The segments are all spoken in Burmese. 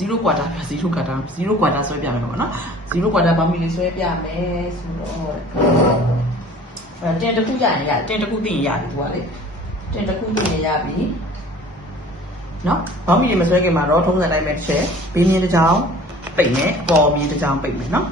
0က0 quarter ပြ0 quarter 0 quarter ဆွဲပြမယ်ပေါ့နော်0 quarter ဘာမီလေးဆွဲပြမယ်ဆိုတော့အဲတင်တစ်ခုရရင်ရတင်တစ်ခုသိရင်ရပြီကွာလေတင်တစ်ခုသိရင်ရပြီနော်ဘာမီလေးမဆွဲခင်မှာတော့ထုံးစံတိုင်းပဲတစ်ချက်ဘေးမြင်းတစ်ချောင်းပိတ်မယ်အပေါ်မြင်းတစ်ချောင်းပိတ်မယ်နော်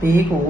ဘေးကို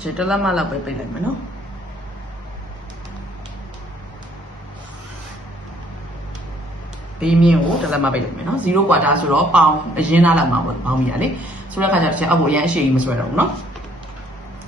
ခြေတလက်မလောက်ပဲပိတ်လိုက်မယ်နော် ဘေးမြင့်ကိုတစ်လက်မပိတ်လိုက်မယ်နော်0 quarter ဆိုတော့ပေါင်အရင်နားလောက်မှာပေါ့ပေါင်မြာလေဆိုတဲ့အခါကျတော့တစ်ချက်အပေါ်အရင်အရှိကြီးမဆွဲတော့ဘူးနော်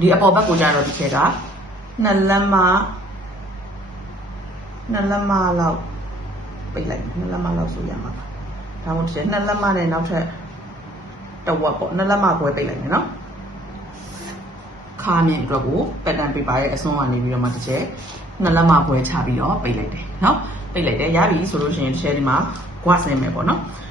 ဒီအပေါ်ဘက်ကိုကျတော့တစ်ချက်ကနှစ်လက်မနှစ်လက်မလောက်ပိတ်လိုက်မယ်နှစ်လက်မလောက်ဆိုရမှာပါဒါမှမဟုတ်တစ်ချက်နှစ်လက်မနဲ့နောက်ထပ်တစ်ဝက်ပေါ့နှစ်လက်မခွဲပိတ်လိုက်မယ်နော်ခါမြင့်အတွက်ကို pattern paper ရဲ့အစွန်းကနေပြီးတော့မှတစ်ချက်နှစ်လက်မခွဲချပြီးတော့ပိတ်လိုက်တယ်နော် ပိတ်လိုက်တယ်ရပြီဆိုလို့ရှိရင်တစ်ချက်ဒီမှာကွာဆင်းမယ်ပေါ့နော်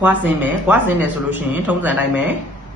ကွာဆင်းမယ်ကွာဆင်းတယ်ဆိုလို့ရှိရင်ထုံးစံတိုင်းပဲ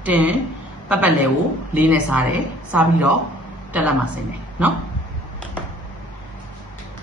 တင်ပတ်ပတ်လဲကိုလေးနဲ့စားတယ်စားပြီးတော့တက်လက်မှဆင်းတယ်နော်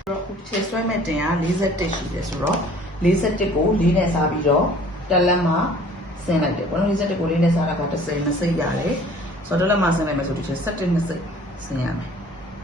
တော့ခုချေဆွဲမဲ့တင်က41ရှိတယ်ဆိုတော့41ကိုလေးနဲ့စားပြီးတော့တက်လက်မှဆင်းလိုက်တယ်ပေါ့နော်41ကိုလေးနဲ့စားတာက30 20ရတယ်ဆိုတော့တက်လက်မှဆင်းလိုက်မယ်ဆိုဒီချေ17 20ဆင်းရမယ်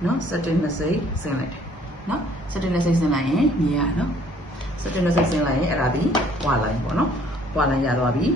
နော်17 20ဆင်းလိုက်တယ် နော်17 20ဆင်းလိုက်ရင်မြင်ရနော်စတင်နဲ့စိတ်ဆင်းလိုက်ရင်အဲ့ဒါဒီဝါလိုင်းပေါ့နော်ဝါလိုင်းရသွားပြီ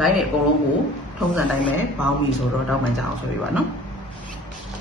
လိုင်းတွေအကုန်လုံးကိုထုံးစံတိုင်းပဲဘောင်းပြီဆိုတော့တောက်မှန်ကြအောင်ဆိုပြပါနော်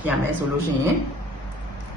ရမယ်ဆိုလို့ရှိရင်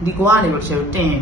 ဒီကွာကနေလို့တစ်ချက်တင်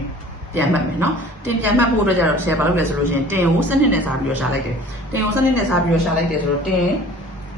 ပြန်မှတ်မယ်နော်တင်ပြန်မှတ်ဖို့အတွက်ကျတော့ share ဘာလုပ်လဲဆိုလို့ရှိရင်တင်ကိုစနစ်နဲ့စားပြီးတော့ရှာလိုက်တယ်တင်ကိုစနစ်နဲ့စားပြီးတော့ရှာလိုက်တယ်ဆိုတော့တင်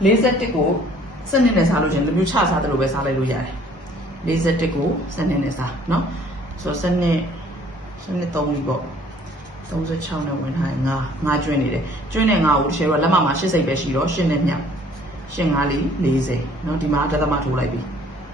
41ကိုစနစ်နဲ့စားလို့ရှိရင်လူမျိုးချစားတယ်လို့ပဲစားလိုက်လို့ရတယ်41ကိုစနစ်နဲ့စားနော်ဆိုတော့စနစ် စနစ်3ပြီပေါ့ 36နဲ့ဝင်ထားရင်ငါငါကျွင်းနေတယ်ကျွင်းတဲ့ငါကိုတစ်ချက်တော့လက်မမှာ8စိတ်ပဲရှိတော့8နဲ့မြောက်8 5လေး40เนาะဒီမှာတသမထိုးလိုက်ပြီ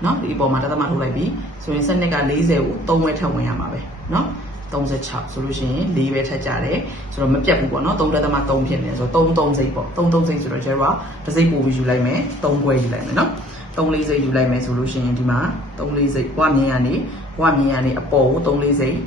เนาะဒီအပေါ်မှာတသမထိုးလိုက်ပြီဆိုရင်စနစ်က40ကို3ဝက်ထပ်ဝင်ရမှာပဲเนาะ36ဆိုလို့ရှိရင်4ပဲထပ်ကြတယ်ဆိုတော့မပြတ်ဘူးပေါ့နော်3တသမ3ဖြစ်နေတယ်ဆိုတော့3 3စိတ်ပေါ့3 3စိတ်ဆိုတော့ကျတော့တစ်စိတ်ပို့ပြီးယူလိုက်မယ်3ခွဲယူလိုက်မယ်နော်3လေးစိတ်ယူလိုက်မယ်ဆိုလို့ရှိရင်ဒီမှာ3လေးစိတ်ဘွားမြင်ရနေဘွားမြင်ရနေအပေါ်ကို3လေးစိတ်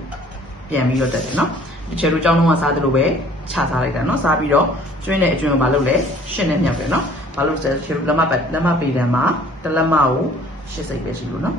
ပြန်ပြီးတော့တက်တယ်နော်ဒီချေတို့ကြောင်းလုံးကစားသလိုပဲခြာစားလိုက်တာနော်စားပြီးတော့ကျွင်းတဲ့အကျွင်းကိုမလုပ်လဲရှင်းနဲ့မြောက်တယ်နော်ဘာလို့လဲချေတို့လက်မပတ်လက်မပေတံမှာတစ်လက်မကိုရှစ်စိတ်ပဲရှိလို့နော်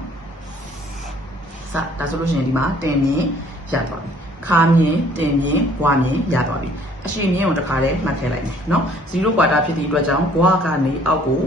စဒါဆိုလို့ရှိရင်ဒီမှာတင်မြင်ရသွားပြီခါမြင်တင်မြင်ဂွာမြင်ရသွားပြီအရှိမြင်ကိုတစ်ခါတည်းမှတ်ထည့်လိုက်မယ်နော်0ကွာတာဖြစ်သည့်အတွက်ကြောင့်ဂွာကနေအောက်ကို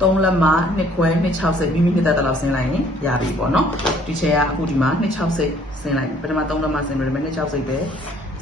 3လက်မ2ခွဲ260မိမိနှစ်သက်တလောက်ဆင်းလိုက်ရင်ရပြီပေါ့နော်ဒီချေကအခုဒီမှာ260ဆင်းလိုက်ပထမ3လက်မဆင်းပြီးတော့260ပဲ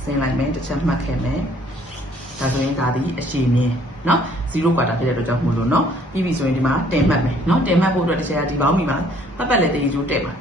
ဆင်းလိုက်မယ်တစ်ချက်မှတ်ခဲ့မယ်ဒါဆိုရင်ဒါဒီအရှိမြင်နော်0ကွာတာဖြစ်တဲ့အတွက်ကြောင့်မို့လို့နော်ပြီးပြီဆိုရင်ဒီမှာတင်မှတ်မယ်နော်တင်မှတ်ဖို့အတွက်တစ်ချက်ကဒီပေါင်းမီမှာပတ်ပတ်လက်တေးကျိုးတက်မှာ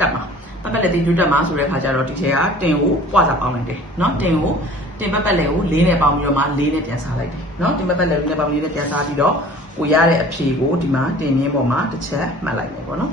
တက်မှာပတ်ပတ်လက်တေးကျိုးတက်မှာဆိုတဲ့ခါကျတော့ဒီချက်ကတင်ကိုပွားစာပေါင်းလိုက်တယ်နော်တင်ကို တင်ပတ်ပတ်လည်ကို၄နဲ့ပေါင်းပြီးတော့မှ၄နဲ့ပြန်စားလိုက်တယ်နော်တင်ပတ်ပတ်လည်၄နဲ့ပေါင်း၄နဲ့ပြန်စားပြီးတော့ကိုရတဲ့အဖြေကိုဒီမှာတင်ရင်းပေါ်မှာတစ်ချက်မှတ်လိုက်မယ်ပေါ့နော်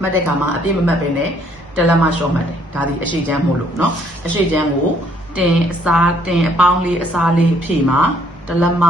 မှတ်တဲ့ခါမှာအပြည့်မမှတ်ပဲနဲ့တလက်မလျှော့မှတ်တယ်ဒါဒီအရှိချမ်းမို့လို့နော်အရှိချမ်းကိုတင်အစားတင်အပေါင်းလေးအစားလေးအဖြေမှာတလက်မ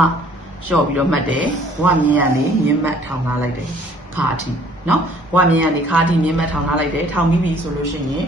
လျှော့ပြီးတော့မှတ်တယ်ဘဝမြင်ရနေမြင်မှတ်ထောင်လာလိုက်တယ်ခါအထိနော်ဘဝမြင်ရနေခါအထိမြင်မှတ်ထောင်လာလိုက်တယ်ထောင်ပြီးပြီဆိုလို့ရှိရင်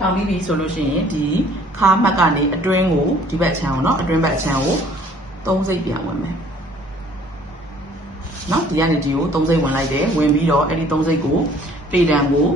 ထောင်ပြီးပြီဆိုလို့ရှိရင်ဒီခါမှတ်ကနေအတွင်းကိုဒီဘက်အခြမ်းကိုเนาะအတွင်းဘက်အခြမ်းကိုသုံးစိတ်ပြန်ဝင်မယ် နော်ဒီကနေဒီကို၃စိတ်ဝင်လိုက်တယ်ဝင်ပြီးတော့အဲ့ဒီ၃စိတ်ကိုပေတံကို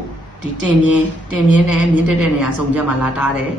ဒီတင်မြင်းတင်မြင်းနဲ့မြင်းတက်တဲ့နေရာစုံချက်မှာလာတားတယ်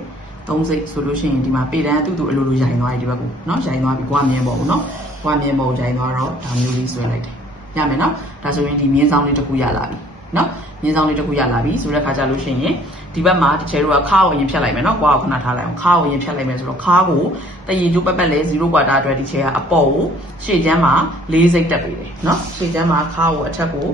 ၃စိတ်ဆိုလို့ရှိရင်ဒီမှာပေတံတူတူအလိုလိုရိုင်သွားတယ်ဒီဘက်ကိုနော်ရိုင်သွားပြီကွာမြင်းပေါ့ဘူးနော်ကွာမြင်းပေါ့ရိုင်သွားတော့ဒါမျိုးလေးဆွဲလိုက်တယ်ရမယ်နော်ဒါဆိုရင်ဒီမြင်းဆောင်လေးတစ်ခုရလာပြီ နော်မြင်းဆောင်လေးတစ်ခုရလာပြီဆိုတဲ့ခါကျလို့ရှိရင်ဒီဘက်မှာတစ်ချဲတို့ကခါကိုရင်ဖြတ်လိုက်မယ်နော်ကွာကိုခဏထားလိုက်အောင်ခါကိုရင်ဖြတ်လိုက်မယ်ဆိုတော့ခါကိုတရီကျိုးပတ်ပတ်လဲ0ကွာတာအတွက်ဒီချဲကအပေါ်ကိုရှေ့ချမ်းမှာ၄စိတ်တက်ပေးတယ်နော်ရှေ့ချမ်းမှာခါကိုအထက်ကို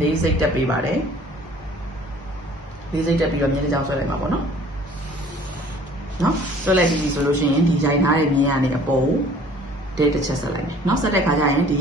၄စိတ်တက်ပေးပါတယ်၄စိတ်တက်ပြီးတော့မြင်းတစ်ချောင်းဆွဲလိုက်မှာပေါ့နော်နော်ဆွဲလိုက်ပြီဆိုလို့ရှိရင်ဒီရိုင်ထားတဲ့မြင်းကနေအပေါ်ကိုတဲတစ်ချက်ဆက်လိုက်မယ်နော်ဆက်တဲ့ခါကျရင်ဒီ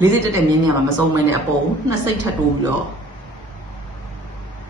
၄စိတ်တက်တဲ့မြင်းနေရာမှာမစုံမနဲ့အပေါ်ကိုနှစ်စိတ်ထပ်တိုးပြီးတော့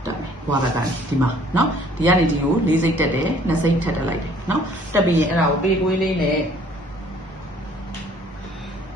တက်မယ်ဘွားဘက်ကနေဒီမှာနော်ဒီကနေဒီကို၄စိတ်တက်တယ်နှစ်စိတ်ထပ်တက်လိုက်တယ်နော်တက်ပြီးရင်အဲ့ဒါကိုပေကွေးလေးနဲ့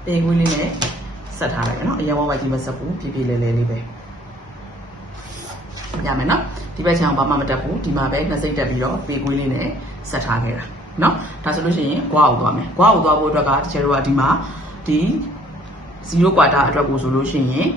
ပေကွေးလေးနဲ့ဆက်ထားလိုက်မယ်နော်အရင်ဝဝကြီးမဆက်ဘူးဖြည်းဖြည်းလေးလေးလေးပဲရမယ်နော် ဒီဘက်ချမ်းဘာမှမတက်ဘူးဒီမှာပဲနှစ်စိတ်တက်ပြီးတော့ပေကွေးလေးနဲ့ဆက်ထားခဲ့တာเนาะဒါဆိုလို့ရှိရင်ကွာကိုသွားမယ်ကွာကိုသွားဖို့အတွက်ကတချို့ကဒီမှာဒီ0ကွာတာအတွက်ကိုဆိုလို့ရှိရင်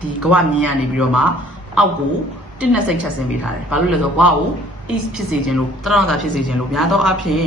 ဒီကဝမြင်းရနေပြီးတော့မှအောက်ကို တစ်နဲ့စိတ်ချက်ဆင်းပေးထားတယ်ဘာလို့လဲဆိုတော့ဘွားကို ease ဖြစ်စေခြင်းလို့တရဏတာဖြစ်စေခြင်းလို့များသောအားဖြင့်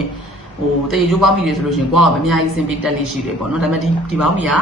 ဟိုတေရိုးပေါင်းမီတွေဆိုလို့ရှိရင်ကိုကအများကြီးဆင်းပြီးတက်လေးရှိတယ်ပေါ့နော်ဒါပေမဲ့ဒီဒီပေါင်းမီက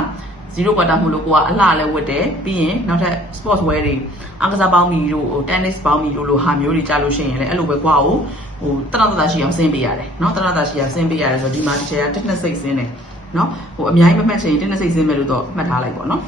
0 quarter မို့လို့ကိုကအလှလဲဝတ်တယ်ပြီးရင်နောက်ထပ် sports wear တွေအကစားပေါင်းမီတို့ဟို tennis ပေါင်းမီတို့လိုဟာမျိုးတွေကြလို့ရှိရင်လည်းအဲ့လိုပဲကိုကဟိုဟိုတရဏတာရှိအောင်ဆင်းပေးရတယ်နော်တရဏတာရှိအောင်ဆင်းပေးရတယ်ဆိုတော့ဒီမှာတစ်ချက်ကတစ်နှစ်စိတ်ဆင်းတယ်နော်ဟိုအများကြီးမမှတ်ချင်တင်းနှစ်စိတ်ဆင်းမယ်လို့တော့မှတ်ထားလိုက်ပေါ့နော်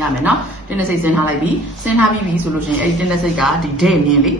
ရမယ်เนาะတင်းနဲ့စိတ်ဆင်းထားလိုက်ပြီဆင်းထားပြီးပြီဆိုလို့ရှိရင်အဲ့ဒီတင်းနဲ့စိတ်ကဒီဒဲ့မြင်လေ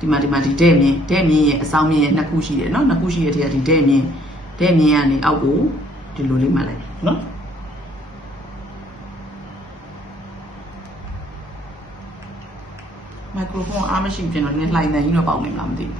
ဒီမှာဒီမှာဒီဒဲ့မြင်ဒဲ့မြင်ရဲ့အဆောင်မြင်ရဲ့နှစ်ခုရှိတယ်เนาะနှစ်ခုရှိတဲ့ထဲကဒီဒဲ့မြင်ဒဲ့မြင်ကနေအောက်ကိုဒီလိုလေးမှတ်လိုက်เนาะမိုက်ခရိုဖုန်းအားမရှိဘူးပြင်တော့နည်းလှိုင်းနေကြီးတော့ပေါက်နေမလားမသိဘူး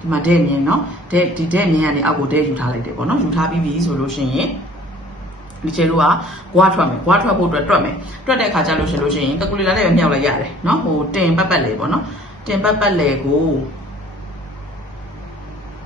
ဒီမှာဒဲ့မြင်เนาะဒဲ့ဒီဒဲ့မြင်ကနေအောက်ကိုဒဲ့ယူထားလိုက်တယ်ပေါ့เนาะယူထားပြီးပြီဆိုလို့ရှိရင် ဒီချေလို့ကကွာထွက်မယ်ကွာထွက်ဖို့အတွက်တွက်မယ်တွက်တဲ့အခါကျလို့ရှိလို့ရှိရင်ကယ်ကူလေတာနဲ့ပဲမြောက်လိုက်ရတယ်เนาะဟိုတင်ပတ်ပတ်လေပေါ့เนาะတင်ပတ်ပတ်လေကို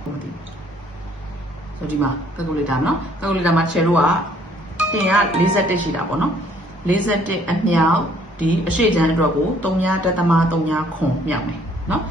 ဟိုဒီဆိုဒီမှာကယ်ကူလေတာเนาะကယ်ကူလေတာမှာချေလို့ကတင်က41ရှိတာပေါ့เนาะ41အမြောက်ဒီအရှိချမ်းအတွက်ကို3တက်သမ3ခွန်မြောက်မယ်เนาะ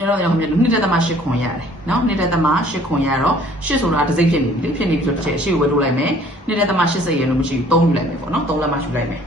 အဲ့တော့ရောင်မြလို့နှစ်တက်သမ8ခွန်ရတယ်နော်နှစ်တက်သမ8ခွန်ရတော့8ဆိုတာတစ်စိတ်ဖြစ်နေပြီဖြစ်နေပြီဆိုတစ်ချက်အရှိကိုဝဲထုတ်လိုက်မယ်နှစ်တက်သမ80ရလို့မရှိဘူး3ယူလိုက်မယ်ပေါ့နော်3လက်မှယူလိုက်မယ်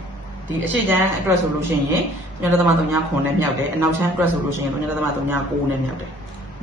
ဒီအရှိချမ်းအတွက်ဆိုလို့ရှိရင်ညတက်သမ3ခွန်နဲ့မြောက်တယ်အနောက်ချမ်းအတွက်ဆိုလို့ရှိရင်ညတက်သမ3 9နဲ့မြောက်တယ်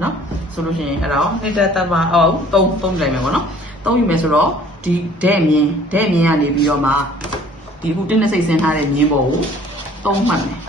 နော်ဆိုလို့ရှိရင်အဲ့တော့နှစ်တက်သမအော်3 3ယူလိုက်မယ်ပေါ့နော်3ယူမယ်ဆိုတော့ဒီဒဲ့မြင်ဒဲ့မြင်ကနေပြီးတော့မှဒီအခုတင်းနဲ့စိတ်ဆင်းထားတဲ့မြင်းပေါ်ကို3မှတ်မယ်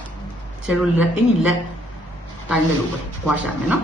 ချေလိုလက်အင်ကြီးလက် တိုင်းလက်လိုပဲကြွားရှာမယ်နော်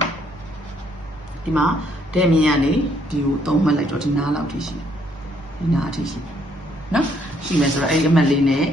ဒီမှာဒဲ့မြင်ကနေဒီကိုသုံးမှတ်လိုက်တော့ဒီနားလောက်ထိရှိတယ်ဒီနားအထိရှိတယ်နော်ရှိမယ်ဆိုတော့အဲ့ဒီအမှတ်လေးနဲ့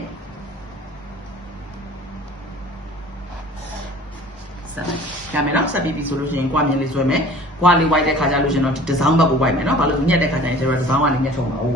ဆက်လိုက်ရမယ်နော်ဆက်ပြီးပြီဆိုလို့ရှိရင်ကွာမြင်လေးဆွဲမယ်ကွာလေးဝိုက်တဲ့ခါကျလို့ရှိရင်တော့ဒီဒီဇိုင်းဘက်ကိုဝိုက်မယ်နော်ဘာလို့လဲညက်တဲ့ခါကျရင်ကျတော့ဒီဇိုင်းကနေညက်ထုံမှာ哦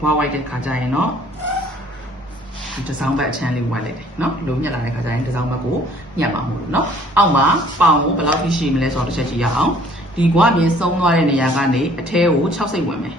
ကွာဝိုက်တဲ့ခါကျရင်တော့ ဒီတစောင်းဘက်အချမ်းလေးဝတ်လိုက်တယ်နော်လိုမြက်လာတဲ့ခါကျရင်တစောင်းဘက်ကိုညက်ပါမို့လို့နော်အောက်မှာပေါင်ကိုဘယ်လောက်ထိရှိမလဲဆိုတော့တစ်ချက်ကြည့်ရအောင်ဒီကွာမြင်ဆုံးသွားတဲ့နေရာကနေအထဲကို6စိတ်ဝင်မယ်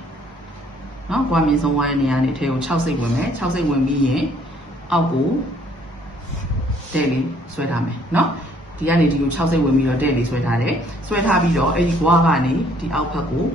နော်ကွာမြင်ဆုံးသွားတဲ့နေရာနေအထဲကို6စိတ်ဝင်မယ်6စိတ်ဝင်ပြီးရင်အောက်ကိုတဲ့လေးဆွဲထားမယ်နော်ဒီကနေဒီကို6စိတ်ဝင်ပြီးတော့တဲ့လေးဆွဲထားတယ်ဆွဲထားပြီးတော့အဲဒီကွာကနေဒီအောက်ဘက်ကို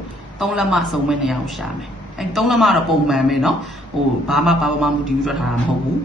3လက်မစုံမဲ့နေရာကိုရှာမယ် အဲ့3လက်မတော့ပုံမှန်ပဲเนาะဟိုဘာမှဘာမှမမူတည်ပြီးတော့ထားတာမဟုတ်ဘူး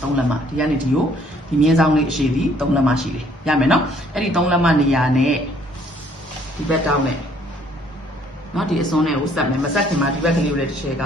3လက်မဒီကနေဒီကိုဒီမြင်းဆောင်လေးအရှိသည်3လက်မရှိတယ်ရမယ်เนาะအဲ့ဒီ3လက်မနေရာနဲ့ဒီဘက်တောင်းနဲ့เนาะဒီအစွန်းနဲ့ကိုဆက်မယ်မဆက်ခင်မှာဒီဘက်ကလေးကိုလည်းတစ်ချက်က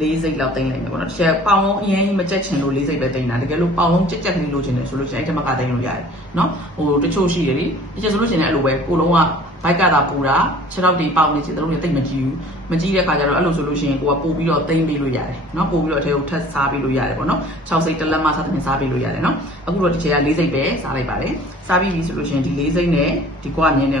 လေးစိတ်လောက်တင်လိုက်မယ်ပေါ့နော်တစ်ချက်ပေါင်လုံးအရင်ကြီးမကြက်ချင်လို့လေးစိတ်ပဲတင်တာတကယ်လို့ပေါင်လုံးကြက်ကြက်ကလေးလိုချင်တယ်ဆိုလို့ရှိရင်အဲ့ဒီမှာကတင်လို့ရတယ်နော်ဟိုတချို့ရှိတယ်လေတချို့ဆိုလို့ရှိရင်အဲ့လိုပဲကိုလုံးက ဘိုက်ကသာပူတာခြေထောက်တွေပေါက်နေချင်တို့တွေတိတ်မကြည့်ဘူးမကြည့်တဲ့ခါကျတော့အဲ့လိုဆိုလို့ရှိရင်ကိုကပို့ပြီးတော့တိမ့်ပေးလို့ရတယ်နော်ပို့ပြီးတော့အထဲကိုထပ်စားပေးလို့ရတယ်ပေါ့နော်6စိတ်တစ်လက်မစားတဲ့စားပေးလို့ရတယ်နော်အခုတော့ဒီချက်က၄စိတ်ပဲစားလိုက်ပါတယ်စားပြီးပြီဆိုလို့ရှိရင်ဒီ၄စိတ်နဲ့ဒီကွာမြင်းနဲ့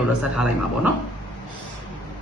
ကိုတော့ဆက်ထားလိုက်မှာပေါ့နော်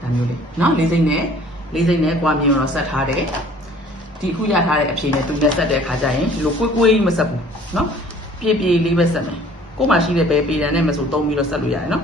ဒါမျိုးလေးနော်၄စိတ်နဲ့၄စိတ်နဲ့ကွာမြင်းကိုတော့ဆက်ထားတယ်ဒီအခုရထားတဲ့အဖြေနဲ့သူနဲ့ဆက်တဲ့အခါကျရင်ဒီလိုကွေးကွေးမဆက်ဘူးเนาะပြေပြေလေးပဲဆက်မယ်ကို့မှာရှိတဲ့ဘဲပေတန်နဲ့မဆိုတုံးပြီးတော့ဆက်လို့ရတယ်เนาะ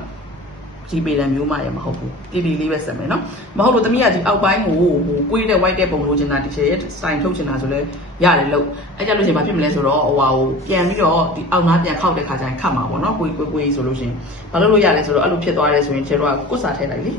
ရေပေတံမျိုးမရမဟုတ်ဘူးတီတီလေးပဲဆက်မယ်နော်မဟုတ်လို့သမီးကဒီအောက်ပိုင်းကိုဟိုကွေးတဲ့ white တဲ့ပုံလိုချင်တာဒီချေစိုင်ထုတ်ချင်တာဆိုလဲရတယ်လို့အဲကြလို့ရှင်ဘာဖြစ်မလဲဆိုတော့ဟိုဟာကိုပြန်ပြီးတော့ဒီအောက်နားပြန်ခောက်တဲ့ခါကျရင်ခတ်မှာပေါ့နော်ကွေးကွေးကွေးဆိုလို့ရှင်ဘာလို့လို့ရလဲဆိုတော့အဲ့လိုဖြစ်သွားတယ်ဆိုရင်ချေတော့ကုစာထည့်လိုက်လी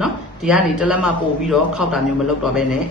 နော်ဒီကနေတလက်မပို့ပြီးတော့ခောက်တာမျိုးမလုပ်တော့ဘဲနဲ့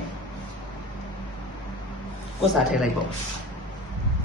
ကုစာထည့်လိုက်ပေါ့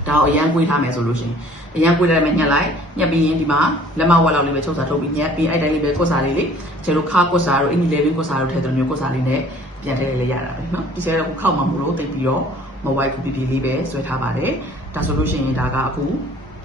ဒါကိုအရန်ကွေးထားမယ်ဆိုလို့ရှိရင်အရန်ကွေးလိုက်မယ်ညှက်လိုက်ညှက်ပြီးရင်ဒီမှာလက်မဝက်လောက်လေးပဲချုပ်စားထုတ်ပြီးညှက်ပြီးအဲ့တိုင်းလေးပဲကိုယ်စားလေးလေကျလို့ခါကိုယ်စားတို့အင်ဂျီလေလေးကိုယ်စားတို့ထည့်တယ်မျိုးကိုယ်စားလေးနဲ့ပြန်ထည့်လိုက်လေရတာပဲเนาะဒီဆဲတော့ခောက်မှမလို့တိတ်ပြီးတော့မဝိုက်ဘူးပြပြလေးပဲဆွဲထားပါတယ်ဒါဆိုလို့ရှိရင်ဒါကအခု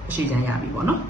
အရှိချမ်းရပြီပေါ့နော်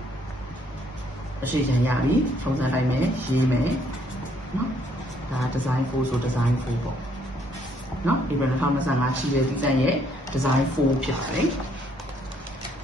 အရှိချမ်းရပြီထုံးစံတိုင်းမယ်ရေးမယ်နော်ဒါဒီဇိုင်း4ဆိုဒီဇိုင်း4ပေါ့ เนาะဒီဘယ်2025ရှိတဲ့ဒီတန်ရဲ့ design 4ဖြစ်ပါတယ်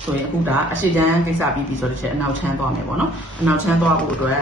ဆိုရင်အခုဒါအရှိတန်းကိစ္စပြီးပြီဆိုတော့ချက်အနောက်ချမ်းသွားမယ်ပေါ့နော်အနောက်ချမ်းသွားဖို့အတွက်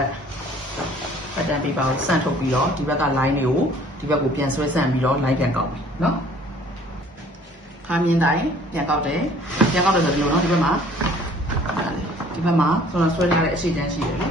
ပတ်တန်ပေပါကိုဆန့်ထုတ်ပြီးတော့ဒီဘက်က line တွေကိုဒီဘက်ကိုပြန်ဆွဲဆန့်ပြီးတော့ line ပြန်ကောက်မယ်နော်ခါမြင်တိုင်းပြန်ကောက်တယ်ပြန်ကောက်တယ်ဆိုဒီလိုနော်ဒီဘက်မှာဒီဘက်မှာဆိုတော့ဆွဲထားတဲ့အရှိတန်းရှိတယ်လေ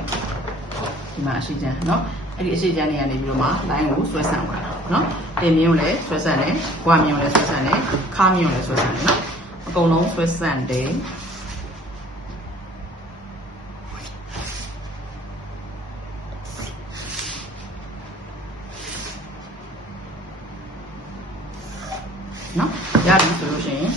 ဒီမှာအရှိတန်းနော်အဲ့ဒီအရှိတန်းတွေကနေပြီးတော့မှ line ကိုဆွဲဆန့်သွားတာနော်တင်မြင်းကိုလည်းဆွဲဆန့်တယ်၊ဂွာမြင်းကိုလည်းဆွဲဆန့်တယ်၊ခါမြင်းကိုလည်းဆွဲဆန့်တယ်နော်အကုန်လုံးဆွဲဆန့်တယ်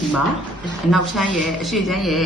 ဒီမှာအနောက်ချမ်းရဲ့အရှိချမ်းရဲ့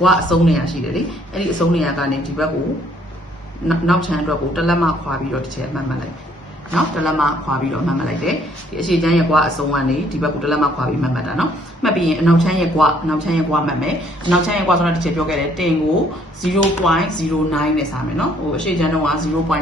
ဘွားအစုံနေရရှိတယ်လေအဲ့ဒီအစုံနေရကနေဒီဘက်ကိုနောက်နောက်ချမ်းအတွက်ကိုတစ်လက်မခွာပြီးတော့တစ်ချက်မှတ်မှတ်လိုက်နော်တစ်လက်မခွာပြီးတော့မှတ်မှတ်လိုက်တယ်ဒီအရှိချမ်းရဲ့ဘွားအစုံကနေဒီဘက်ကိုတစ်လက်မခွာပြီးမှတ်မှတ်တာနော်မှတ်ပြီးရင်အနောက်ချမ်းရဲ့ဘွားအနောက်ချမ်းရဲ့ဘွားမှတ်မယ်အနောက်ချမ်းရဲ့ဘွားဆိုတော့တစ်ချက်ပြောခဲ့တယ်တင်ကို0.09နဲ့စားမယ်နော်ဟိုအရှိချမ်းတော့က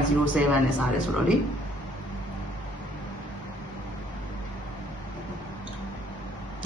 0.07နဲ့စားတယ်ဆိုတော့လေ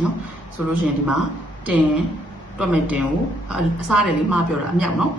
နော် ဆိုလို့ရှိရင်ဒီမှာတင်တွက်မဲ့တင်ကိုအစားတယ်လေးမှားပြောတာအမြောက်နော်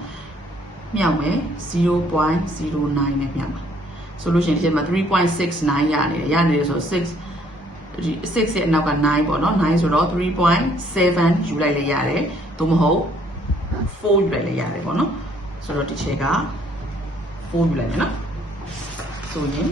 မြောက်မယ်0.09နဲ့မြောက်မှာဆိုလို့ရှိရင်ဒီမှာ3.69ရနေတယ်ရနေတယ်ဆို6ဒီ6ရဲ့အနောက်က9ပေါ့နော်9ဆိုတော့3.7ယူလိုက်လဲရတယ်သို့မဟုတ်4ယူလိုက်လဲရတယ်ပေါ့နော်ဆိုတော့ဒီချက်က4ယူလိုက်မယ်နော်ဆိုရင်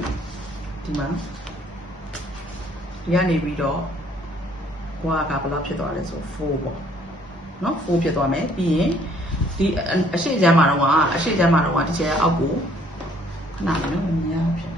ဒီမှာဒီကနေပြီးတော့ ကွာကဘယ်လောက်ဖြစ်သွားလဲဆို4ပေါ့နော်4ဖြစ်သွားမယ်ပြီးရင်ဒီအရှိချမ်းမှာတော့ကအရှိချမ်းမှာတော့ကဒီချဲအောက်ကိုခဏလေးနော်မြင်ရဖြစ်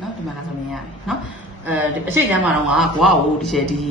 နော်ဒီမှာကဆိုမြင်ရတယ်နော်အဲအရှိချမ်းမှာတော့ကကွာကိုဒီချဲဒီ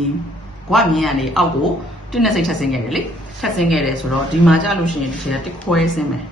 ကွာမြင်ရနေအောက်ကိုတင်းနဲ့စိတ်ထက်ဆင်းခဲ့တယ်လေထက်ဆင်းခဲ့တယ်ဆိုတော့ဒီမှာကြလို့ရှိရင်ဒီချဲတစ်ခွဲဆင်းမယ်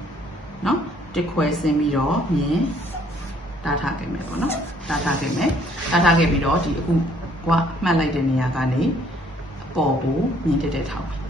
နော်တစ်ခွဲဆင်းပြီးတော့မြင်တားထားခဲ့မယ်ပေါ့နော်တားထားခဲ့မယ်တားထားခဲ့ပြီးတော့ဒီအခုကွာမှတ်လိုက်တဲ့နေရာကနေ ပေါ်ကိုမြင်တက်တက်ထောင်မယ်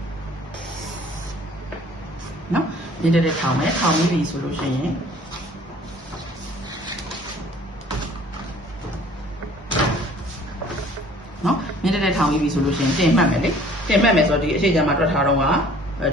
နော်မြင်တက်တက်ထောင်မယ်ထောင်ပြီးပြီဆိုလို့ရှိရင်နော်မြင်တက်တက်ထောင်ပြီးပြီဆိုလို့ရှိရင်တင်မှတ်မယ်လေတင်မှတ်မယ်ဆိုတော့ဒီအရှိချမ်းမှာတွက်ထားတော့က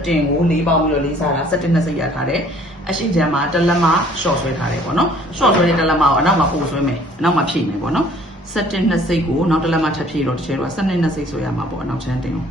တင်ကို၄ပေါင်းပြီးတော့လေးစားတာ17နှစ်စိတ်ရထားတယ်အရှိချမ်းမှာတလက်မ short ဆွဲထားတယ်ပေါ့နော် short ဆွဲတဲ့တလက်မကိုအနောက်မှာပို့ဆွဲမယ်အနောက်မှာဖြည့်မယ်ပေါ့နော် 17နှစ်စိတ်ကိုနောက်တလက်မထပ်ဖြည့်တော့တစ်ချက်တော့12နှစ်စိတ်ဆိုရမှာပေါ့အနောက်ချမ်းတင်ကို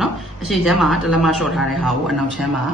နော်အရှိချမ်းမှာတလက်မ short ထားတဲ့ဟာကိုအနောက်ချမ်းမှာ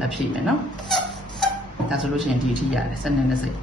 လက်ဖြည့်မယ်နော်ဒါဆိုလို့ရှိရင်ဒီအထိရတယ်12နှစ်စိတ်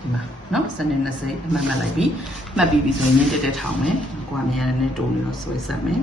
ဒီမှာနော်12နှစ်စိတ်အမှတ်မှတ်လိုက်ပြီးမှတ်ပြီးပြီဆိုရင်ညင်းတက်တက်ထောင်မယ်ကိုကမြန်နဲ့တုံနေတော့ဆွဲဆက်မယ်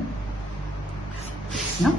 နော်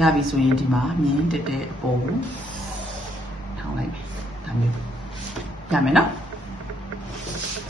ရပြီဆိုရင်ဒီမှာမြင်းတက်တက်အပေါ်ကိုထောင်လိုက်မယ်ဒါမျိုးရမယ်နော်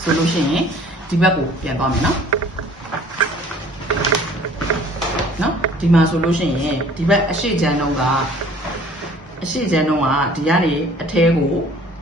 ဆိုလို့ရှိရင်ဒီဘက်ကိုပြန်သွားမယ်နော်နော်ဒီမှာဆိုလို့ရှိရင်ဒီဘက်အရှိချမ်းတုံးကအရှိချမ်းတုံးကဒီကနေအထဲကို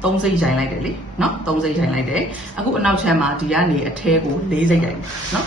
3စိတ်ရိုင်လိုက်တယ်လေနော်3စိတ်ရိုင်လိုက်တယ်အခုအနောက်ချမ်းမှာဒီကနေအထဲကို4စိတ်ရိုင်တယ်နော်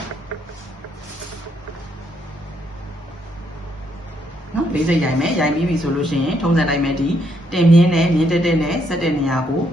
နော်၄စိတ်ရိုင်မယ်ရိုင်ပြီးပြီဆိုလို့ရှိရင်ထုံးစံတိုင်းပဲဒီတင်မြင်းနဲ့မြင်းတက်တက်နဲ့ဆက်တဲ့နေရာကို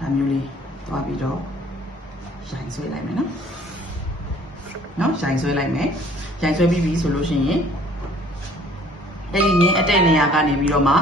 ဒါမျိုးလေးသွားပြီးတော့ ရိုင်ဆွဲလိုက်မယ်နော်နော်ရိုင်ဆွဲလိုက်မယ်ရိုင်ဆွဲပြီးပြီဆိုလို့ရှိရင်အဲ့ဒီမြင်းအတက်နေရာကနေပြီးတော့မှ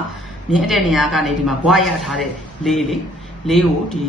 မြင်းအတက်နေရာကနေဒီမှာဘွားရထားတဲ့လေးလေးလေးကိုဒီ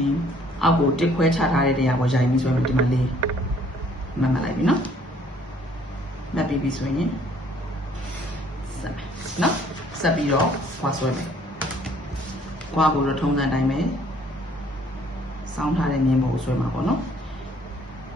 အောက်ကိုတစ်ခွဲချထားတဲ့နေရာပေါ်ရိုင်ပြီးဆွဲမယ်ဒီမှာလေးမှတ်မှတ်လိုက်ပြီနော်မှတ်ပြီးပြီဆိုရင်ဆက်မယ်နော်ဆက်ပြီးတော့ဘွားဆွဲမယ်ဘွားကိုတော့ထုံးစံတိုင်းပဲ စောင်းထားတဲ့မြင်းပေါ်ကိုဆွဲမှာပေါ့နော်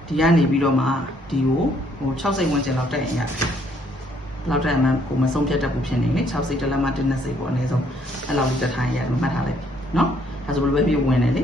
ဒီကနေပြီးတော့မှဒီကိုဟို6စိတ်ဝင်ကျင်လောက်တက်ရင်ရတယ်။လောက်တက်ရင်မှကိုမဆုံးဖြတ်တတ်ဘူးဖြစ်နေလေ6စိတ်တစ်လက်မှတစ်နှစ်စိတ်ပေါ့အနည်းဆုံးအဲ့လောက်လေးတက်ထားရင်ရတယ်မှတ်ထားလိုက်ပြီနော်။ဒါဆိုဘယ်လိုပဲပြဝင်နေလေ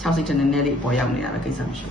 6စိတ်တစ်နည်းနည်းလေးပေါ်ရောက်နေတာပဲကိစ္စမရှိ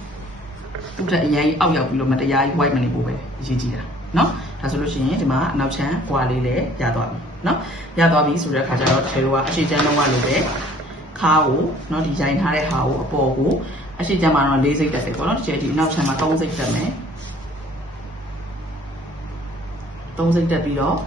ဘူး။ဥထက်အရင်အောက်ရောက်ပြီးတော့မတရားကြီး white မနေဖို့ပဲအရေးကြီးတာနော်။ဒါဆိုလို့ရှိရင်ဒီမှာအနောက်ချမ်းကွာလေးလည်းရသွားပြီနော်။ရသွားပြီဆိုတဲ့အခါကျတော့ဒီလိုကအရှိချမ်းလုံးကလိုပဲ ခါကိုနော်ဒီရိုင်ထားတဲ့ဟာကိုအပေါ်ကိုအရှိချမ်းမှာတော့၄စိတ်တက်တယ်ပေါ့နော်ဒီကျဒီအနောက်ချမ်းမှာ၃စိတ်တက်မယ်၃စိတ်တက်ပြီးတော့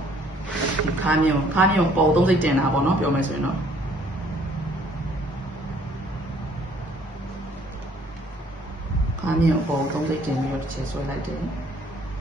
ဒီခါမြုံခါမြုံပေါ်၃စိတ်တင်တာပေါ့နော်ပြောမယ်ဆိုရင်တော့ခါမြုံပေါ်၃စိတ်တင်ပြီးတော့တစ်ချက်ဆွဲလိုက်တယ်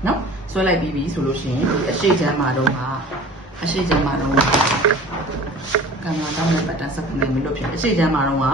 နော်ဆွဲလိုက်ပြီးပြီဆိုလို့ရှိရင်ဒီအရှိချမ်းမှာတော့ဟာ အရှိချမ်းမှာတော့ကင်မရာတောင်းတဲ့ပတ်တန်ဆက်ကနေမလွတ်ဖြစ်အရှိချမ်းမှာတော့က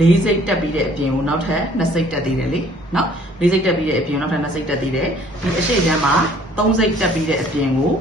၄စိတ်တက်ပြီးတဲ့အပြင်ကိုနောက်ထပ်2စိတ်တက်သေးတယ်လေနော်၄စိတ်တက်ပြီးတဲ့အပြင်နောက်ထပ်2စိတ်တက်သေးတယ်ဒီအရှိချမ်းမှာ3စိတ်တက်ပြီးတဲ့အပြင်ကို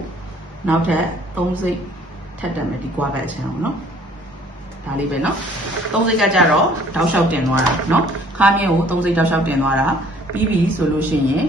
နောက်ထပ်3စိတ်ထပ်တက်မယ်ဒီကွာဘက်အချမ်းအောင်နော်ဒါလေးပဲနော်၃စိတ်ကကြတော့တောက်လျှောက်တင်သွားတာနော်ခါမြင့်ကို၃စိတ်တောက်လျှောက်တင်သွားတာပြီးပြီဆိုလို့ရှိရင်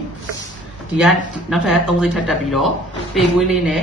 ဒီကနောက်ထပ်၃စိတ်ထပ်တက်ပြီးတော့ပေကွေးလေးနဲ့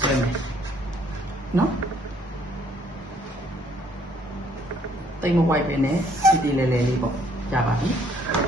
ဆွဲမယ် နော်တိတ်မဝိုက်ပဲနဲ့စီတီလဲလဲလေးပေါ့ရပါပြီ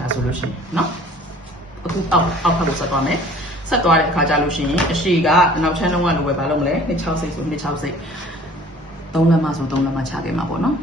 ဒါဆိုလို့ရှိရင်နော်အခုအောက်အောက်ဖက်ကိုဆက်သွားမယ်ဆက်သွားတဲ့အခါကျလို့ရှိရင်အရှိကအနောက်ချမ်းလုံးကလိုပဲဘာလုပ်မလဲ260စိတ်ဆို260စိတ်3လက်မဆို3လက်မချခဲ့မှာပေါ့နော်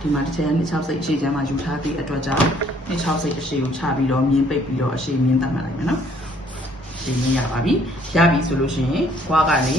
ဒီမှာတစ်ချက်260စိတ်အရှိချမ်းမှာယူထားပြီးအတွက်ကြောင့်260စိတ်အရှိကိုချပြီးတော့မြင်းပိတ်ပြီးတော့အရှိမြင်းတတ်မှတ်လိုက်မယ်နော်အရှိမြင်းရပါပြီရပြီဆိုလို့ရှိရင်ခွားကနေ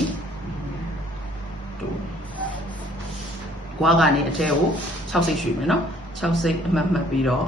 ခွားကနေအထဲကို6စိတ်ရွှေ့မယ်နော်6စိတ်အမှတ်မှတ်ပြီးတော့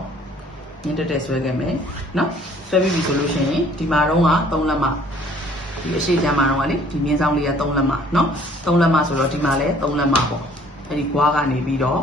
မြင်းတက်တက်ဆွဲခဲ့မယ်နော်ဆွဲပြီးပြီဆိုလို့ရှိရင်ဒီမှာတော့က3လက်မဒီအရှိချမ်းမှာတော့ကလေဒီမြင်းဆောင်လေးက3လက်မနော်3လက်မဆိုတော့ဒီမှာလည်း3လက်မပေါ့အဲ့ဒီခွားကနေပြီးတော့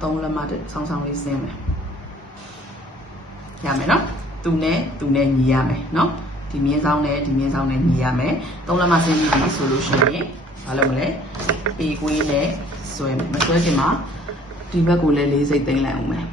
3လက်မတဲ့ဆောင်းဆောင်းလေးဆင်းမယ်ရမယ်နော်သူနဲ့သူနဲ့ညီရမယ်နော်ဒီမြင်းဆောင်နဲ့ဒီမြင်းဆောင်နဲ့ညီရမယ်3လက်မဆင်းပြီးပြီဆိုလို့ရှိရင် ဘာလုပ်မလဲပေကွေးနဲ့ဆွဲမယ်မဆွဲခင်မှာဒီဘက်ကိုလည်းလေးစိတ်သိမ်းလိုက်အောင်မယ်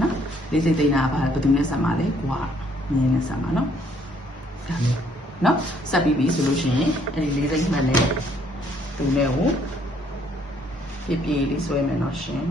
နော်လေးစိတ်သိမ်းတာကဘာဘယ်သူနဲ့ဆက်မှာလဲကွာမြင်းနဲ့ဆက်မှာနော်ဒါမျိုးနော်ဆက်ပြီးပြီဆိုလို့ရှိရင်အဲ့ဒီလေးစိတ်မှတ်နဲ့သူနဲ့ကိုပြပြလေးဆွဲမယ်နော်ရှင်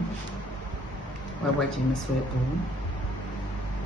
ဝဲဝဲချင်းမဆွဲဘူး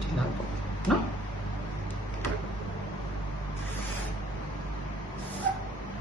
ဒီလောက်ပေါ့နော်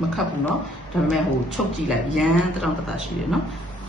မခတ်ဘူးเนาะဒါပေမဲ့ဟိုချုပ်ကြည့်လိုက်ရမ်းတောင်တတရှိတယ်เนาะ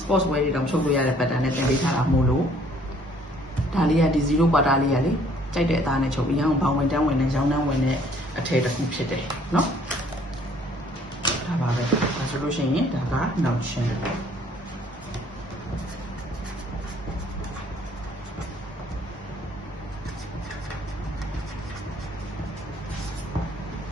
sports wear တွေတောင်ချုပ်လို့ရတဲ့ pattern နဲ့တင်ပေးထားတာမို့လို့ဒါလေးကဒီ0 quarter လေးကလေကြိုက်တဲ့အသားနဲ့ချုပ်ပြီးရအောင်ဘောင်ဝင်တန်းဝင်နဲ့ရောင်းတန်းဝင်နဲ့အထည်တစ်ခုဖြစ်တယ်เนาะဒါပါပဲဒါဆိုလို့ရှိရင်ဒါကနော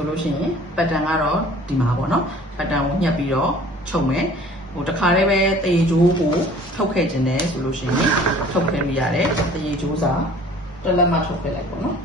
ဆိုလို့ရှိရင် pattern ကတော့ဒီမှာပေါ့နော် pattern ကိုညှက်ပြီးတော့ချုပ်မယ်ဟိုတခါတည်းပဲတရေကျိုးကိုထုတ်ခဲ့ခြင်းတယ်ဆိုလို့ရှိရင်ထုတ်ခဲ့လို့ရတယ်တရေကျိုးစာတလက်မထုတ်ခဲ့လိုက်ပေါ့နော်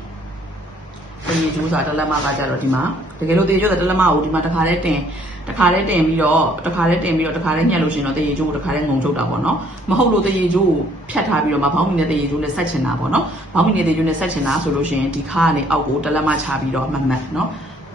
တရေကျိုးစာတလက်မကကြတော့ဒီမှာတကယ်လို့တရေကျိုးစာတလက်မကိုဒီမှာတခါတည်းတင်တခါတည်းတင်ပြီးတော့တခါတည်းတင်ပြီးတော့တခါတည်းညှက်လို့ရှိရင်တော့တရေကျိုးကိုတခါတည်းငုံထုတ်တာပေါ့နော်မဟုတ်လို့တရေကျိုးကိုဖြတ်ထားပြီးတော့မှဘောင်းမီနဲ့တရေကျိုးနဲ့ဆက်ချင်တာပေါ့နော်ဘောင်းမီနဲ့တရေကျိုးနဲ့ဆက်ချင်တာဆိုလို့ရှိရင်ဒီခါကနေအောက်ကိုတလက်မချပြီးတော့မမှတ်နော်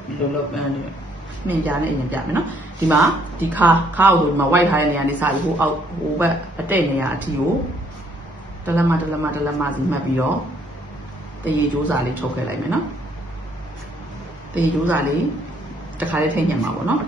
ဒီလိုလိုမြင်ကြနဲ့အရင်ပြမယ်နော်ဒီမှာဒီခါခါကိုဒီမှာ white ထားတဲ့နေရာနေစပြီးဟိုအောက်ဟိုဘက်အတိတ်နေရာအထီကိုတလက်မတလက်မတလက်မစီမှတ်ပြီးတော့တရေကြိုးစာလေးထုတ်ခဲ့လိုက်မယ်နော်တရေကြိုးစာလေးတစ်ခါလေးထိညှက်မှာပေါ့နော်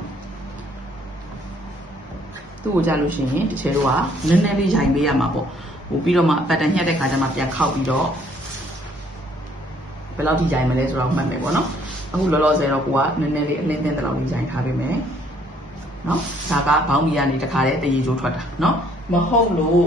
သူ့ကိုကြားလို့ရှိရင်ဒီချေတို့ကနည်းနည်းလေးရိုင်ပေးရမှာပေါ့ဟိုပြီးတော့မှပတ်တန်ညှက်တဲ့ခါကျမှပြန်ခောက်ပြီးတော့ဘယ်လောက်ထိရိုင်မလဲဆိုတော့မှတ်မယ်ပေါ့နော် အခုလောလောဆယ်တော့ကိုကနည်းနည်းလေးအလင်းသင်းတဲ့လောက်လေးရိုင်ထားပေးမယ်နော်ဒါကဘောင်းမီကနေတခါတည်းတရေကျိုးထွက်တာနော်မဟုတ်လို့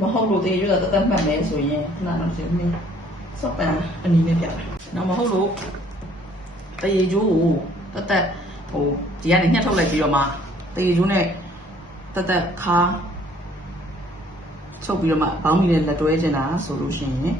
မဟုတ်လို့တရေကျိုးကတသက်မှတ်မယ်ဆိုရင်ခဏတော့ရှင်မင်းစော့ပန်အနည်းနဲ့ပြတာနော်မဟုတ်လို့တရေကျိုးကိုတသက်ဟိုဒီကနေညှက်ထုတ်လိုက်ပြီးတော့မှတရေကျိုးနဲ့တသက်ခါချုပ်ပြီးတော့မှဘောင်းမီနဲ့လက်တွဲချင်တာဆိုလို့ရှိရင်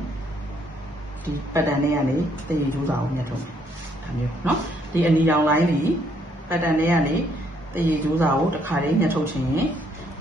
ဒီပတ်တန်လေးကနေတရေကျိုးစာကိုညှက်ထုတ်မယ်ဒါမျိုးเนาะဒီအနီရောင်လိုင်းလေးပတ်တန်လေးကနေတရေကျိုးစာကိုတစ်ခါလေးညှက်ထုတ်ချင်ရင်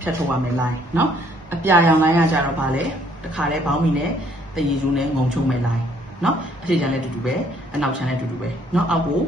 ဖြတ်ထုတ်ရမယ်လိုင်းเนาะအပြာရောင်လိုင်းကကြတော့ဗာလဲတစ်ခါလေးဘောင်းမီနဲ့တရေကျိုးနဲ့ငုံချုံမယ်လိုင်းเนาะအဖြစ်ချမ်းလည်းတူတူပဲအနောက်ချမ်းလည်းတူတူပဲเนาะအောက်ကို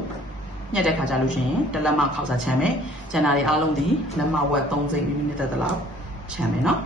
ညက်တဲ့ခါကြလို့ရှိရင်တလက်မခောက်စားချမ်းမယ်ကျန်တာတွေအားလုံးဒီလက်မဝက်3စိတ်မိနစ်တက်တလောက်ချမ်းမယ်เนาะ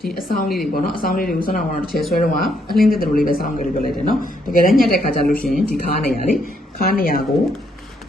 ဒီအဆောင်လေးတွေပေါ့နော်အဆောင်လေးတွေကိုစနေကတော့တစ်ချဲဆွဲတော့ကအလင်းတဲ့တူလေးပဲစောင်းကြလို့ပြောလိုက်တယ်နော်တကယ်တမ်းညက်တဲ့ခါကျလို့ရှိရင်ဒီခါနေရလေခါနေရကို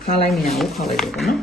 ခါလိုက်နေရကိုခောက်လိုက်တယ်ပေါ့နော်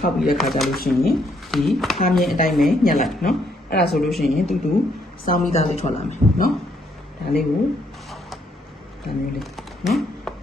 ခောက်ပြီးတဲ့ခါကျလို့ရှိရင်ဒီခါမြင်အတိုင်းပဲညက်လိုက်နော်အဲ့ဒါဆိုလို့ရှိရင်တူတူစောင်းမိသားလေးထွက်လာမယ်နော်ဒါလေးကိုဒါမျိုးလေးနော်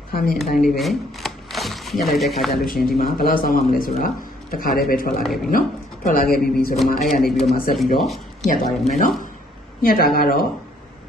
ခါမြင်အတိုင်းလေးပဲညက်လိုက်တဲ့ခါကျလို့ရှိရင်ဒီမှာဘယ်လောက်စောင်းရမလဲဆိုတာတခါတည်းပဲထွက်လာခဲ့ပြီနော် ထွက်လာခဲ့ပြီးပြီဆိုတော့မှအဲ့ရနေပြီးတော့မှဆက်ပြီးတော့ညက်သွားရမယ်နော်ညက်တာကတော့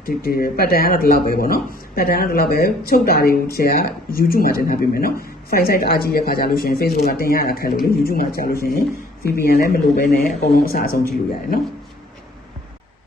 ဒီဒီပတ်တန်ကတော့ဒီလောက်ပဲပေါ့နော်ပတ်တန်ကတော့ဒီလောက်ပဲချုပ်တာတွေကိုဆရာ YouTube မှာတင်ထားပြမယ်နော် file site အားကြီးတဲ့ခါကြလို့ရှိရင် Facebook ကတင်ရတာခက်လို့လေ YouTube မှာကြာလို့ရှိရင် VPN လည်းမလိုပဲနဲ့အကုန်လုံးအစအဆုံးကြည့်လို့ရတယ်နော်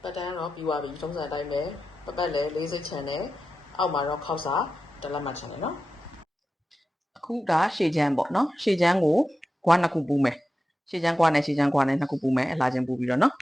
ပတ်တန်ကတော့ပြီးသွားပြီထုံးစံအတိုင်းပဲပတ်ပတ်လည်း40 channel အောက်မှာတော့ခောက်စာတလက်မှ channel နော်အခုဒါရှေ့ချမ်းပေါ့နော်ရှေ့ချမ်းကိုကွာနှစ်ခုပူးမယ် ရှေ့ချမ်းကွာနဲ့ရှေ့ချမ်းကွာနဲ့နှစ်ခုပူးမယ်အလားချင်းပူးပြီးတော့နော်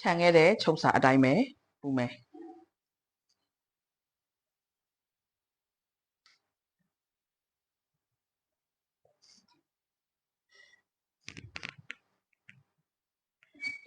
ခြံခဲ့တဲ့ချုပ်စာအတိုင်းပဲပူးမယ်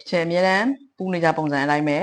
ချေအမြဲတမ်းပူးနေကြပုံစံအတိုင်းပဲ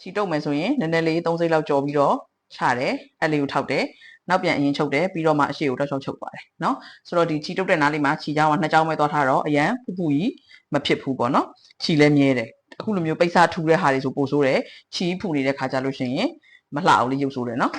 ချီတုပ်မယ်ဆိုရင်နည်းနည်းလေး3စိတ်လောက်ကြော်ပြီးတော့ချတယ်အဲ့လေးကိုထောက်တယ် နောက်ပြန်အရင်ချုပ်တယ်ပြီးတော့မှအရှိကိုတော့ချောက်ချုပ်သွားတယ်နော်ဆိုတော့ဒီခြီတုပ်တဲ့နားလေးမှာခြီချောင်းကနှစ်ချောင်းပဲသွားထားတော့အရန်ပူပူကြီးမဖြစ်ဘူးပေါ့နော်ခြီလည်းမြဲတယ်အခုလိုမျိုးပိတ်စားထူတဲ့ဟာတွေဆိုပိုဆိုးတယ်ခြီဖူနေတဲ့ခါကြလို့ရှိရင်မလှအောင်လေးရုပ်ဆိုးတယ်နော်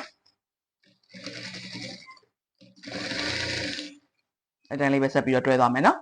အတန်းလေးပဲဆက်ပြီးတော့တွဲသွားမယ်နော်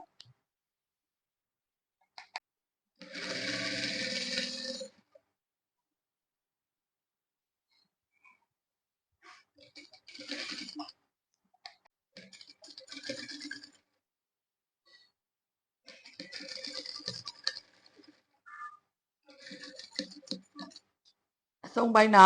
ဆုံးပိုင်းနာ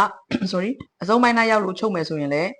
sorry အဆုံးပိုင်းနာရောက်လို့ချုပ်မယ်ဆိုရင်လည်း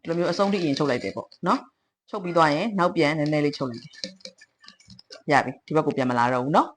ဒီလိုမျိုးအဆုံးထိအရင်ချုပ်လိုက်တယ်ပေါ့နော်ချုပ်ပြီးသွားရင်နောက်ပြန်နည်းနည်းလေးချုပ်လိုက်တယ်ရပြီဒီဘက်ကိုပြန်မလာတော့ဘူးနော်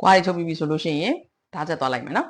ကွာတွေချုပ်ပြီးပြီဆိုလို့ရှိရင်ဓာတ်ဆက်သွားလိုက်မယ်နော်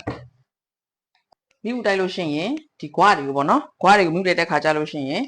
မိဥတိုက်လို့ရှိရင်ဒီကွာတွေကိုပေါ့နော်ကွာတွေကိုမိဥတိုက်တဲ့ခါကျလို့ရှိရင်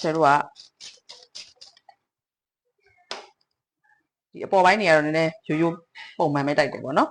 ဆရာတို့ကဒီအပေါ်ပိုင်းတွေကတော့နည်းနည်းရိုးရိုးပုံမှန်ပဲတိုက်တယ်ပေါ့နော်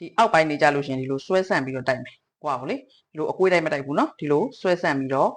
ဒီအောက်ပိုင်းနေကြလို့ရှိရင်ဒီလိုဆွဲဆန့်ပြီးတော့တိုက်မယ်။ကွာကိုလေဒီလိုအကွေးတိုက်မတိုက်ဘူးနော်ဒီလိုဆွဲဆန့်ပြီးတော့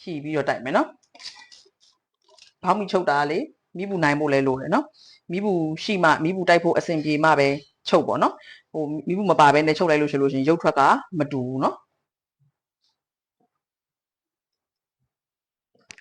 ဖြီးပြီးတော့တိုက်မယ်နော်။ဘောင်းမီချုပ်တာလေမိဘူးနိုင်ဖို့လဲလိုတယ်နော်။မိဘူးရှိမှမိဘူးတိုက်ဖို့အဆင်ပြေမှပဲချုပ်ပေါ့နော်။ဟိုမိဘူးမပါဘဲနဲ့ချုပ်လိုက်လို့ရှိလို့ရှိရင်ရုပ်ထွက်ကမတူဘူးနော်။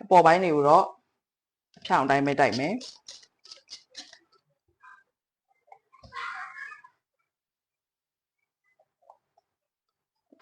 အပေါ်ပိုင်းတွေကိုတော့အဖြောင်တိုင်းပဲတိုက်မယ်။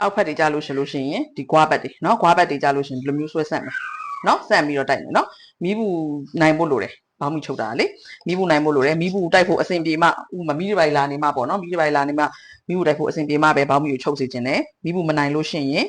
အောက်ဖက်တွေကြာလို့ရှင်လို့ရှိရင်ဒီ gua ဘက်တွေเนาะ gua ဘက်တွေကြာလို့ရှင်ဒီလိုမျိုးဆွဲဆက်မယ်เนาะဆက်ပြီးတော့တိုက်မယ်เนาะမီးဘူးနိုင်ဖို့လိုတယ်ဘောင်းမီချုပ်တာလေမီးဘူးနိုင်ဖို့လိုတယ်မီးဘူးတိုက်ဖို့အဆင်ပြေမှဥမမီးတွေလာနေမှပေါ့เนาะမီးတွေလာနေမှမီးဘူးတိုက်ဖို့အဆင်ပြေမှပဲဘောင်းမီကိုချုပ်စေခြင်းတယ်မီးဘူးမနိုင်လို့ရှိရင်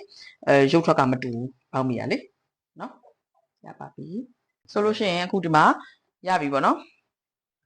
အဲရုပ်ထွက်ကမတူဘူးဘောင်းမီကလေเนาะရပါပြီဆိုလို့ရှိရင်အခုဒီမှာရပြီပေါ့เนาะ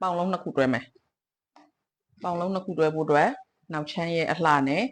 ပေါင်လုံးနှစ်ခုတွဲမယ်ပေါင်လုံးနှစ်ခုတွဲဖို့အတွက်နောက်ချမ်းရဲ့အလှနဲ့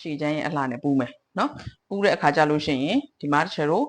ရှည်ချမ်းရဲ့အလှနဲ့ပူးမယ်နော်ပူးတဲ့အခါကျလို့ရှိရင်ဒီမှာတစ်ချက်တော့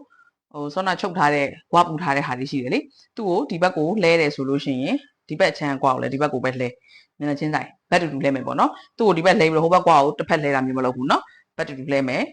ဟိုစောနာချုပ်ထားတဲ့ဝါပူထားတဲ့ဟာတွေရှိတယ်လေသူ့ကိုဒီဘက်ကိုလဲတယ်ဆိုလို့ရှိရင်ဒီဘက်ချမ်းကွာကိုလည်းဒီဘက်ကိုပဲလဲနည်းနည်းချင်းဆိုင်ဘက်တူတူလဲမယ်ပေါ့နော်သူ့ကိုဒီဘက်လဲပြီးတော့ဟိုဘက်ကွာကိုတစ်ဖက်လဲတာမျိုးမလုပ်ဘူးနော်ဘက်တူတူလဲမယ်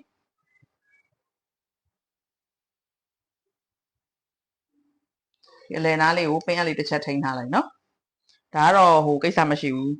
ဒီအလဲနားလေးကိုပင်းရလေးတစ်ချက်ထိန်းထားလိုက်နော်ဒါကတော့ဟိုကိစ္စမရှိဘူး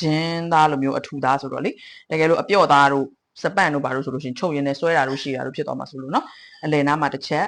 ဂျင်းသားလိုမျိုးအထူသားဆိုတော့လေတကယ်လို့အပြော့သားတို့ စပန့်တို့ဘာလို့ဆိုလို့ရှိရင်ချုပ်ရင်းနဲ့ဆွဲတာတို့ရှိတာတို့ဖြစ်သွားမှာဆိုလို့เนาะအလယ်နားမှာတစ်ချက်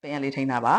ပင်ရလေးထိန်းတာပါ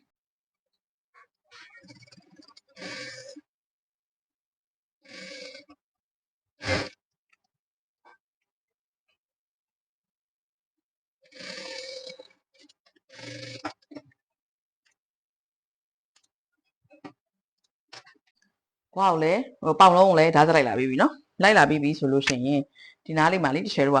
ကွာကိုလည်းပေါင်လုံးကိုလည်းဓာတ်ဆက်လိုက်လာပြီးပြီနော်လိုက်လာပြီးပြီဆိုလို့ရှိရင်ဒီနားလေးမှာလေးတစ်ချဲတို့က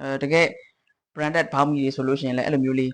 အဲတကယ် branded ဘောင်းမီတွေဆိုလို့ရှိရင်လည်းအဲ့လိုမျိုးလေး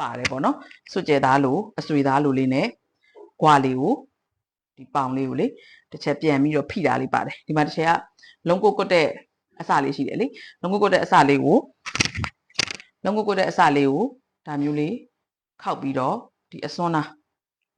ပါတယ်ပေါ့နော်စွကျဲသားလိုအဆွေသားလိုလေးနဲ့ကွာလေးကိုဒီပေါင်လေးကိုလေတစ်ချက်ပြန်ပြီးတော့ဖိတာလေးပါတယ်ဒီမှာတစ်ချက်ကလုံးကုတ်ကွတ်တဲ့အစလေးရှိတယ်လေလုံးကုတ်ကွတ်တဲ့အစလေးကိုလုံးကုတ်ကွတ်တဲ့အစလေးကိုဒါမျိုးလေးခောက်ပြီးတော့ဒီအစွန်းသား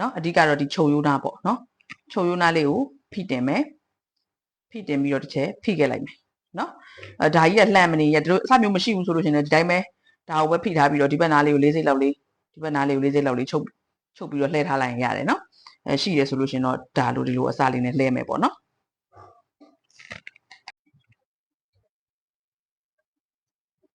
နော်အဓိကတော့ဒီချုံရိုးသားပေါ့နော် ခြုံရိုးနာလေးကိုဖိတင်မယ်ဖိတင်ပြီးတော့တစ်ချက်ဖိခဲ့လိုက်မယ်နော်အဲဒါကြီးကလှမ်းမနေရတို့အစမျိုးမရှိဘူးဆိုလို့ရှိရင်ဒီတိုင်းပဲဒါကိုပဲဖိထားပြီးတော့ဒီဘက်နားလေးကိုလေးစိတ်လောက်လေးဒီဘက်နားလေးကိုလေးစိတ်လောက်လေးချုပ်ချုပ်ပြီးတော့လှည့်ထားလိုက်ရင်ရတယ်နော်အဲရှိတယ်ဆိုလို့ရှိရင်တော့ဒါလိုဒီလိုအစလေးနဲ့လှည့်မယ်ပေါ့နော်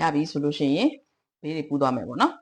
ရပြီဆိုလို့ရှိရင်ဘေးတွေပူးသွားမယ်ပေါ့နော်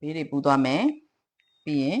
ဘေးတွေပူးသွားမယ်ပြီးရင်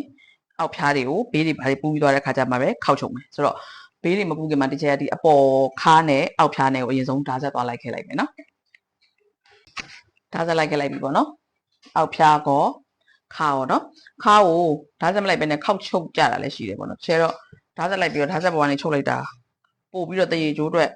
အောက်ဖျားတွေကိုဘေးတွေဘာတွေပူးပြီးသွားတဲ့ခါကျမှပဲခောက်ချုပ်မယ်ဆိုတော့ဘေးတွေမပူးခင်မှာတစ်ချက်ကဒီအပေါ်ခါးနဲ့အောက်ဖျားနဲ့ကိုအရင်ဆုံးဓာတ်ဆက်သွားလိုက်ခဲ့လိုက်မယ်နော်ဓာတ်ဆက်လိုက်ခဲ့လိုက်ပြီပေါ့နော်အောက်ဖျားကောခါရောနော်ခါကိုဓာတ်ဆက်မလိုက်ပဲနဲ့ခောက်ချုပ်ကြတာလည်းရှိတယ်ပေါ့နော်ဆဲတော့ဓာတ်ဆက်လိုက်ပြီးတော့ဓာတ်ဆက်ပေါ်ကနေချုပ်လိုက်တာပို့ပြီးတော့တရေကျိုးအတွက်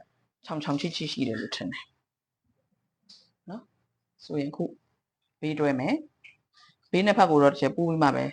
ချောင်ချောင်ချိချိရှိတယ်လို့ထင်တယ် ဆိုရင်ခုဘေးတွဲမယ်ဘေးနှစ်ဖက်ကိုတော့တစ်ချက်ပူးပြီးမှပဲ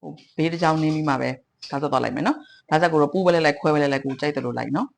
ဟိုဘေးတစ်ချောင်းနင်းပြီးမှပဲဓာတ်ဆက်သွားလိုက်မယ်နော်ဓာတ်ဆက်ကိုတော့ပူးပဲလဲလိုက်ခွဲပဲလဲလိုက်ကိုကြိုက်တယ်လို့လိုက်နော်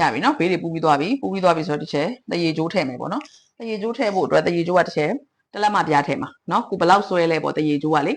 ရပြီနော်ဘေးတွေပူးပြီးသွားပြီပူးပြီးသွားပြီဆိုတော့တစ်ချက်တရေကျိုးထည့်မယ်ပေါ့နော်တရေကျိုးထည့်ဖို့အတွက်တရေကျိုးကတစ်ချက်တလက်မပြားထည့်မှာနော်ကိုဘယ်လောက်ဆွဲလဲပေါ့တရေကျိုးကလေ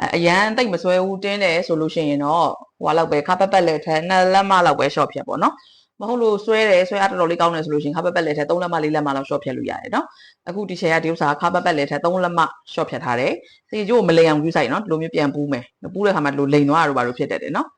အဲအရန်တိတ်မဆွဲဘူးတင်းတယ်ဆိုလို့ရှိရင်တော့ဟိုလောက်ပဲခါပက်ပက်လက်ထက်နှစ်လက်မလောက်ပဲ short ဖြတ်ပေါ့နော်မဟုတ်လို့ဆွဲတယ်ဆွဲအားတော်တော်လေးကောင်းတယ်ဆိုလို့ရှိရင်ခါပက်ပက်လက်ထက်3လက်မ4လက်မလောက် short ဖြတ်လို့ရတယ်နော်အခုဒီ share ကဒီဥစ္စာခါပက်ပက်လက်ထက်3လက်မ short ဖြတ်ထားတယ်တရေကျိုးကိုမလိမ်အောင်ယူဆိုင်နော်ဒီလိုမျိုးပြန်ပူးမယ်ပူးတဲ့ခါမှာဒီလိုလိမ်သွားတာတို့ဘာလို့ဖြစ်တတ်တယ်နော်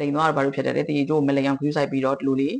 လိမ်သွားတာဘာလို့ဖြစ်တတ်တယ်တရေကျိုးကိုမလိမ်အောင်ယူဆိုင်ပြီးတော့ဒီလိုလေး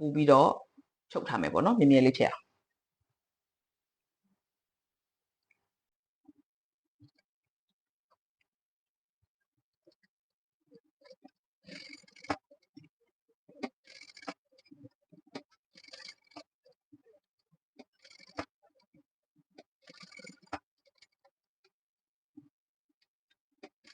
ပူးပြီးတော့ချုပ်ထားမယ်ပေါ့နော်မြင်မြင်လေးဖြစ်အောင်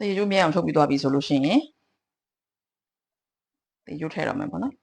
တေကျိုးမြဲအောင်ထုတ်ပြီးသွားပြီဆိုလို့ရှိရင်တေကျိုးထည့်တော့မယ်ပေါ့နော်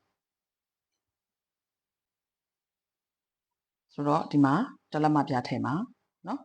ဆိုတော့ဒီမှာတလက်မပြထည့်မှာနော်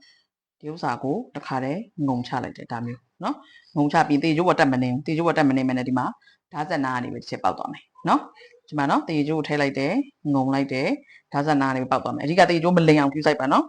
ဒီဥစ္စာကိုတခါတည်းငုံချလိုက်တယ်ဒါမျိုးနော်ငုံချပြီးတေကျိုးဝတ်တက်မနေဘူးတေကျိုးဝတ်တက်မနေမယ်နဲ့ဒီမှာဓာတ်စက်နာကနေပဲတစ်ချက်ပေါက်သွားမယ်နော်ဒီမှာနော်တေကျိုးကိုထည့်လိုက်တယ်ငုံလိုက်တယ်ဓာတ်စက်နာကနေပဲပေါက်သွားမယ်အဓိကတေကျိုးမလိမ်အောင်ပြုစိုက်ပါနော်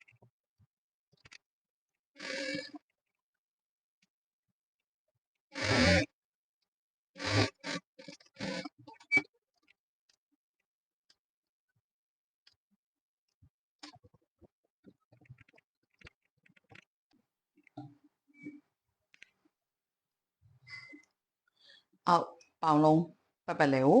အောက်ပေါင်လုံးပတ်ပတ်လဲကို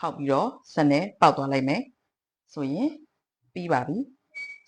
ခောက်ပြီးတော့စနဲ့ပေါက်သွားလိုက်မယ်ဆိုရင်ပြီးပါပြီ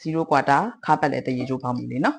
0ကွာတာခါပတ်လဲတရေချိုးပေါင်းပြီလေနော်